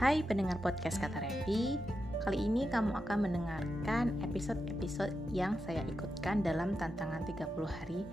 Hai pendengar podcast Kata Revi Kali ini kamu akan mendengarkan episode-episode yang saya ikutkan dalam tantangan 30 hari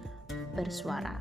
bersuara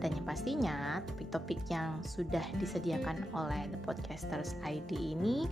Dan yang pastinya topik-topik yang sudah disediakan oleh The Podcasters ID ini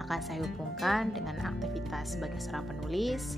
akan saya hubungkan dengan aktivitas sebagai seorang penulis,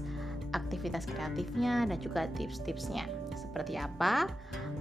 aktivitas kreatifnya, dan juga tips-tipsnya. Seperti apa?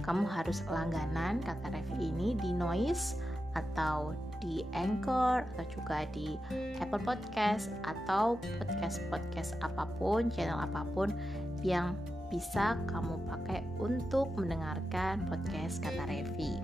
Kamu harus langganan kata Revi ini di Noise atau di Anchor atau juga di Apple Podcast atau podcast-podcast apa pun, channel apa pun yang bisa kamu pakai untuk mendengarkan podcast kata Revi.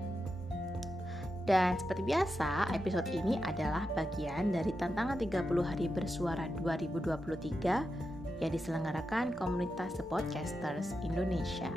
Dan seperti biasa, episode ini adalah bagian dari tantangan 30 hari bersuara 2023 yang diselenggarakan komunitas The Podcasters Indonesia.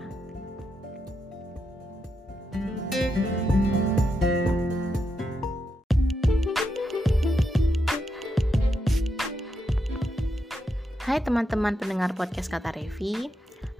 Hai teman-teman pendengar podcast Kata Revi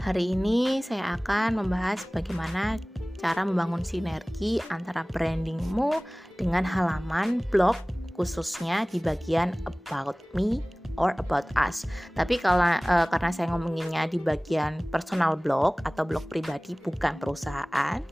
Hari ini saya akan membahas bagaimana cara membangun sinergi antara brandingmu dengan halaman blog khususnya di bagian About Me or about us. Tapi kalau uh, karena saya ngomonginnya di bagian personal blog atau blog pribadi bukan perusahaan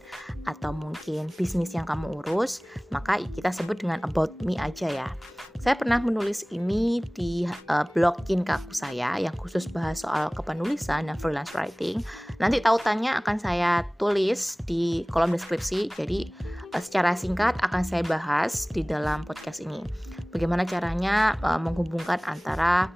atau mungkin bisnis yang kamu urus, maka kita sebut dengan about me aja ya. Saya pernah menulis ini di uh, blog Kinkaku saya yang khusus bahas soal kepenulisan dan freelance writing. Nanti tautannya akan saya tulis di kolom deskripsi. Jadi uh, secara singkat akan saya bahas di dalam podcast ini bagaimana caranya uh, menghubungkan antara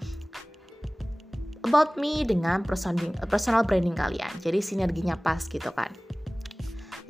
about me dengan personal branding kalian. Jadi sinerginya pas gitu kan.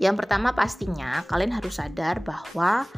Yang pertama pastinya kalian harus sadar bahwa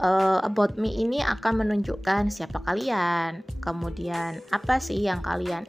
uh, about me ini akan menunjukkan siapa kalian, kemudian apa sih yang kalian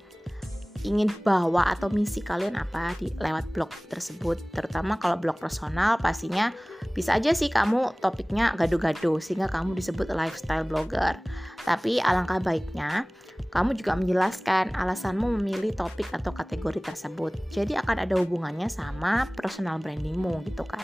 ingin bawa atau misi kalian apa di lewat blog tersebut? Terutama kalau blog personal pastinya bisa aja sih kamu topiknya gado-gado sehingga kamu disebut lifestyle blogger. Tapi alangkah baiknya kamu juga menjelaskan alasanmu memilih topik atau kategori tersebut. Jadi akan ada hubungannya sama personal brandingmu gitu kan.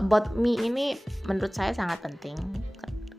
About me ini menurut saya sangat penting.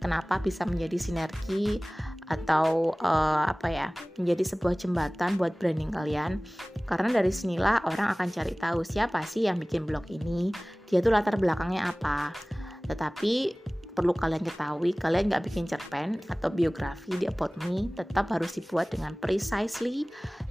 Kenapa bisa menjadi sinergi atau uh, apa ya menjadi sebuah jembatan buat branding kalian. Karena dari sinilah orang akan cari tahu siapa sih yang bikin blog ini dia tuh latar belakangnya apa. Tetapi perlu kalian ketahui kalian nggak bikin cerpen atau biografi di About Me tetap harus dibuat dengan precisely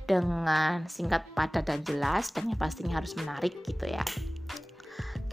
dengan singkat padat dan jelas dan yang pastinya harus menarik gitu ya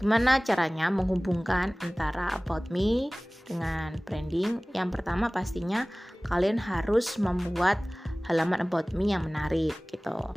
Gimana caranya menghubungkan antara about me dengan branding? Yang pertama pastinya kalian harus membuat halaman about me yang menarik gitu.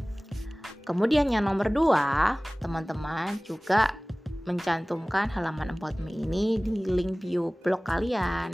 Kemudian yang nomor dua, teman-teman juga mencantumkan halaman about me ini di link bio blog kalian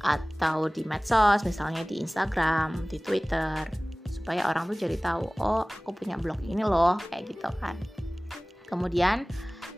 atau di medsos, misalnya di Instagram, di Twitter, supaya orang tuh jadi tahu, oh aku punya blog ini loh, kayak gitu kan. Kemudian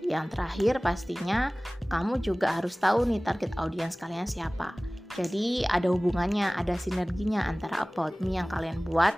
yang terakhir pastinya kamu juga harus tahu nih target audiens kalian siapa. Jadi ada hubungannya, ada sinerginya antara about me yang kalian buat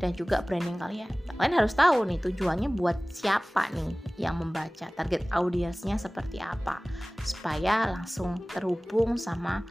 dan juga branding kalian. Kalian harus tahu nih tujuannya buat siapa nih yang membaca, target audiensnya seperti apa, supaya langsung terhubung sama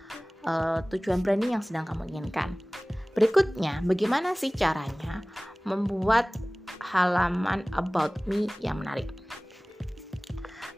uh, tujuan branding yang sedang kamu inginkan. Berikutnya, bagaimana sih caranya membuat halaman about me yang menarik?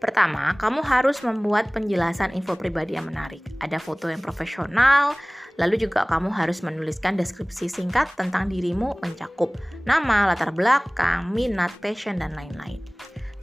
Pertama, kamu harus membuat penjelasan info pribadi yang menarik. Ada foto yang profesional, lalu juga kamu harus menuliskan deskripsi singkat tentang dirimu mencakup nama, latar belakang, minat, passion, dan lain-lain.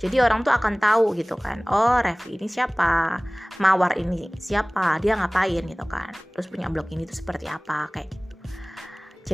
Jadi orang tuh akan tahu gitu kan, oh Revi ini siapa, Mawar ini siapa, dia ngapain gitu kan, terus punya blog ini tuh seperti apa kayak gitu.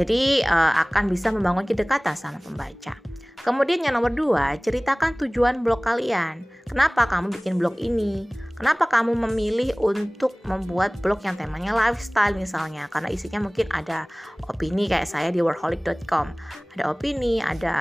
Jadi uh, akan bisa membangun kedekatan sama pembaca. Kemudian yang nomor dua, ceritakan tujuan blog kalian. Kenapa kamu bikin blog ini? Kenapa kamu memilih untuk membuat blog yang temanya lifestyle misalnya? Karena isinya mungkin ada opini kayak saya di workaholic.com. Ada opini, ada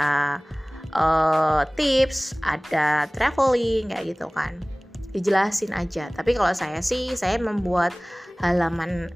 uh, tips, ada traveling kayak gitu kan. Dijelasin aja. Tapi kalau saya sih, saya membuat halaman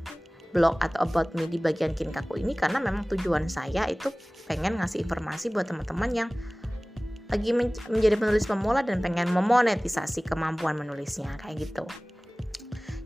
blog atau about me di bagian kinkaku ini karena memang tujuan saya itu pengen ngasih informasi buat teman-teman yang lagi men menjadi penulis pemula dan pengen memonetisasi kemampuan menulisnya kayak gitu.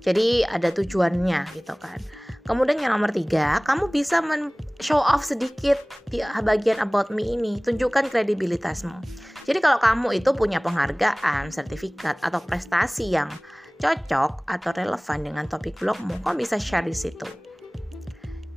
Jadi ada tujuannya gitu kan. Kemudian yang nomor tiga, kamu bisa men show off sedikit di bagian about me ini, tunjukkan kredibilitasmu. Jadi kalau kamu itu punya penghargaan, sertifikat atau prestasi yang cocok atau relevan dengan topik blogmu, kamu bisa share di situ.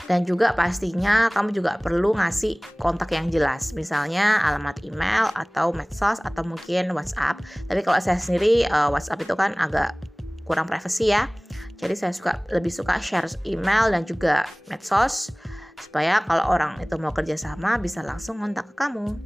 Dan juga pastinya kamu juga perlu ngasih kontak yang jelas, misalnya alamat email atau medsos atau mungkin WhatsApp. Tapi kalau saya sendiri uh, WhatsApp itu kan agak kurang privasi ya. Jadi saya suka lebih suka share email dan juga medsos supaya kalau orang itu mau kerjasama bisa langsung kontak ke kamu.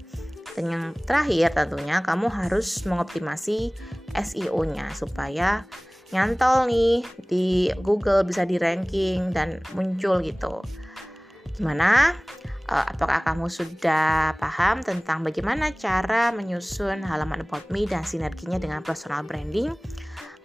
Dan yang terakhir tentunya kamu harus mengoptimasi SEO-nya supaya nyantol nih di Google bisa di ranking dan muncul gitu. Gimana? Uh, apakah kamu sudah paham tentang bagaimana cara menyusun halaman about me dan sinerginya dengan personal branding?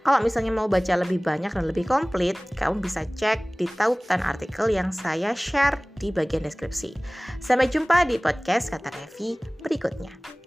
Kalau misalnya mau baca lebih banyak dan lebih komplit, kamu bisa cek di tautan artikel yang saya share di bagian deskripsi. Sampai jumpa di podcast Kata Revi berikutnya.